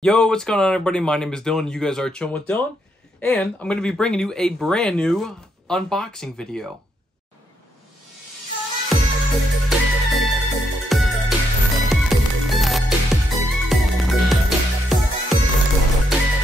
Yo, what's going on everybody? My name is Dylan. You guys are chilling with Dylan. And I'm going to be bringing you a brand new unboxing video.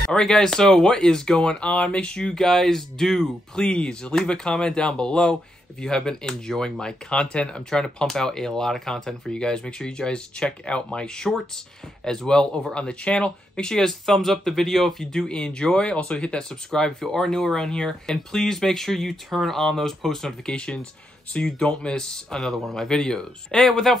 Alright guys, so what is going on? Make sure you guys do, please, leave a comment down below if you have been enjoying my content. I'm trying to pump out a lot of content for you guys. Make sure you guys check out my shorts as well over on the channel. Make sure you guys thumbs up the video if you do enjoy. Also hit that subscribe if you are new around here. And please make sure you turn on those post notifications so you don't miss another one of my videos. And without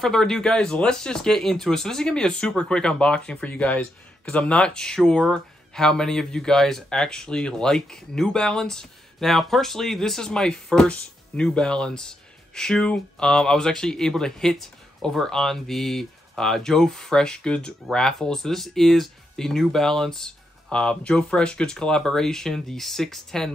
further ado, guys, let's just get into it. So this is going to be a super quick unboxing for you guys because I'm not sure how many of you guys actually like New Balance. Now, personally, this is my first New Balance shoe. Um, I was actually able to hit over on the uh, Joe Freshgoods raffle. So this is the New Balance uh, Joe Freshgoods collaboration, the 610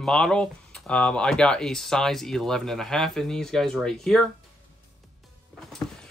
model. Um, I got a size 11 and a half in these guys right here.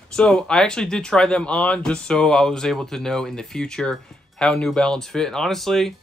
So I actually did try them on just so I was able to know in the future how New Balance fit. And honestly,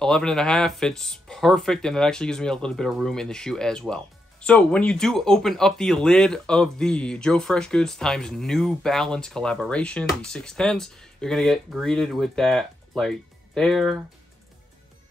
11 and a half fits perfect and it actually gives me a little bit of room in the shoe as well. So when you do open up the lid of the Joe Freshgoods times New Balance collaboration, the 610s, you're going to get greeted with that like there.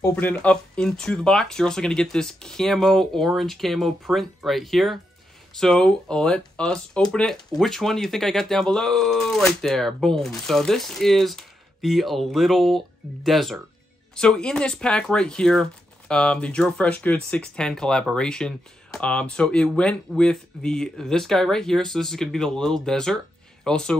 Opening up into the box, you're also going to get this camo, orange camo print right here. So let us open it. Which one do you think I got down below? Right there. Boom. So this is the Little Desert. So in this pack right here, um, the Joe Freshgoods 610 collaboration, um, so it went with the this guy right here. So this is going to be the Little Desert. It also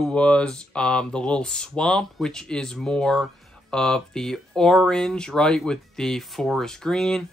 was um, the Little Swamp, which is more of the orange, right, with the forest green.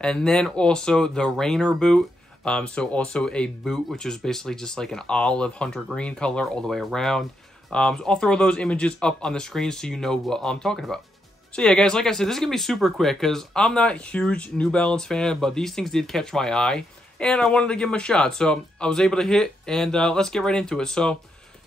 And then also the Rainer boot. Um, so also a boot, which is basically just like an olive hunter green color all the way around. Um, so I'll throw those images up on the screen so you know what I'm talking about. So yeah, guys, like I said, this is going to be super quick because I'm not huge New Balance fan, but these things did catch my eye and I wanted to give them a shot. So I was able to hit, and uh, let's get right into it. So,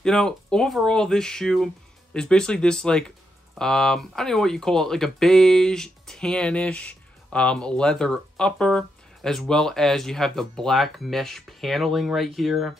you know, overall, this shoe is basically this, like, um, I don't know what you call it, like a beige, tannish um, leather upper, as well as you have the black mesh paneling right here.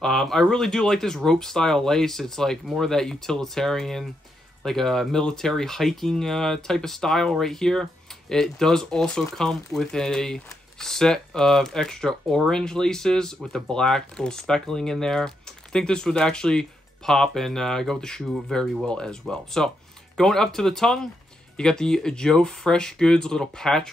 Um, I really do like this rope style lace. It's like more of that utilitarian, like a military hiking uh, type of style right here. It does also come with a set of extra orange laces with the black little speckling in there. I think this would actually pop and uh, go with the shoe very well as well. So going up to the tongue, you got the Joe Freshgoods little patch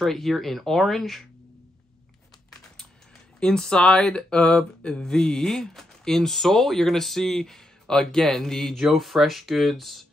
right here in orange. Inside of the insole, you're going to see, again, the Joe Freshgoods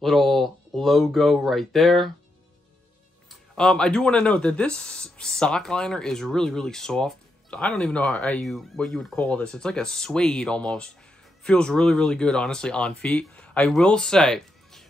little logo right there. Um, I do want to note that this sock liner is really, really soft. I don't even know how you what you would call this. It's like a suede almost. Feels really, really good, honestly, on feet. I will say,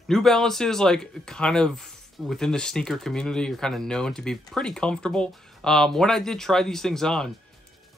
New Balance is like kind of within the sneaker community. You're kind of known to be pretty comfortable. Um, when I did try these things on,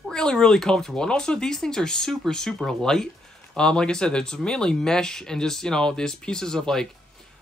really, really comfortable. And also, these things are super, super light. Um, like I said, it's mainly mesh and just, you know, there's pieces of like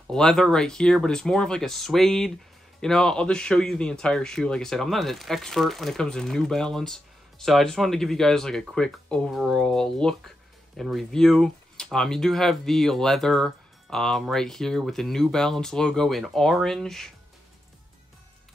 leather right here, but it's more of like a suede you know, I'll just show you the entire shoe. Like I said, I'm not an expert when it comes to New Balance. So I just wanted to give you guys like a quick overall look and review. Um, you do have the leather um, right here with the New Balance logo in orange.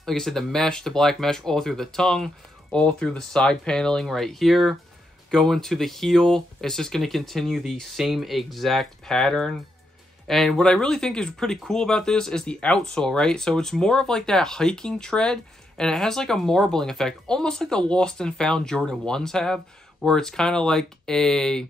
Like I said, the mesh, the black mesh all through the tongue, all through the side paneling right here. Going to the heel, it's just going to continue the same exact pattern and what I really think is pretty cool about this is the outsole, right? So it's more of like that hiking tread, and it has like a marbling effect, almost like the Lost and Found Jordan 1s have, where it's kind of like a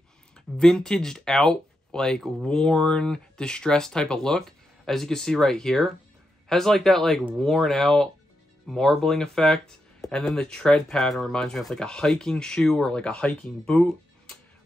vintaged out, like worn, distressed type of look, as you can see right here. Has like that like worn out marbling effect. And then the tread pattern reminds me of like a hiking shoe or like a hiking boot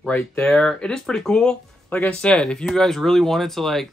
right there. It is pretty cool like I said, if you guys really wanted to like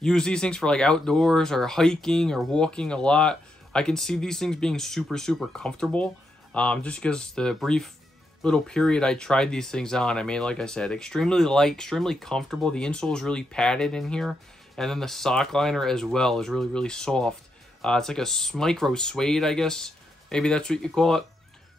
use these things for like outdoors or hiking or walking a lot, I can see these things being super, super comfortable. Um, just because the brief little period I tried these things on, I mean, like I said, extremely light, extremely comfortable. The insole is really padded in here. And then the sock liner as well is really, really soft. Uh, it's like a micro suede, I guess. Maybe that's what you call it.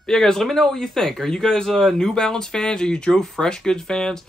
But yeah, guys, let me know what you think. Are you guys uh, New Balance fans? Are you Joe Freshgoods fans?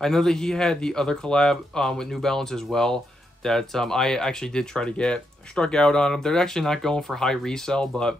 I know that he had the other collab um, with New Balance as well that um, I actually did try to get. Struck out on them. They're actually not going for high resale, but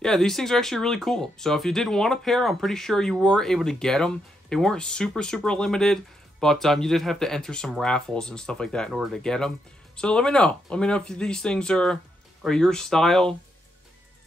yeah, these things are actually really cool. So if you did want a pair, I'm pretty sure you were able to get them. They weren't super, super limited, but um, you did have to enter some raffles and stuff like that in order to get them. So let me know. Let me know if these things are, are your style.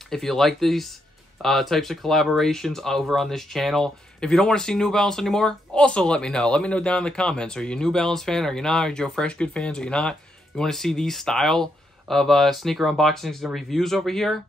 If you like these uh, types of collaborations over on this channel. If you don't want to see New Balance anymore, also let me know. Let me know down in the comments. Are you a New Balance fan? Are you not? Are you Joe Freshgood fans? Are you not? You want to see these style of uh, sneaker unboxings and reviews over here?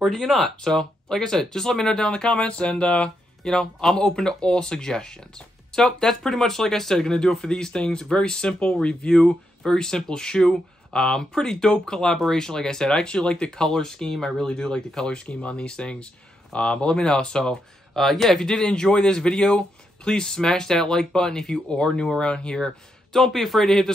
Or do you not? So, like I said, just let me know down in the comments and, uh, you know, I'm open to all suggestions. So, that's pretty much, like I said, going to do it for these things. Very simple review, very simple shoe. Um, pretty dope collaboration, like I said. I actually like the color scheme. I really do like the color scheme on these things. Uh, but let me know. So, uh, yeah, if you did enjoy this video, please smash that like button if you are new around here. Don't be afraid to hit the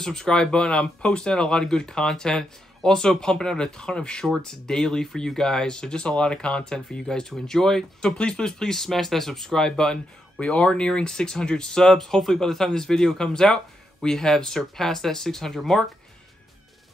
subscribe button. I'm posting a lot of good content. Also pumping out a ton of shorts daily for you guys. So just a lot of content for you guys to enjoy. So please, please, please smash that subscribe button. We are nearing 600 subs. Hopefully by the time this video comes out, we have surpassed that 600 mark.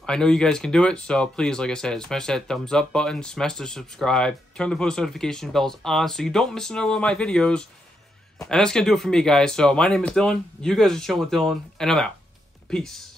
I know you guys can do it, so please, like I said, smash that thumbs up button, smash the subscribe, turn the post notification bells on so you don't miss another one of my videos. And that's going to do it for me, guys. So my name is Dylan. You guys are chilling with Dylan, and I'm out. Peace.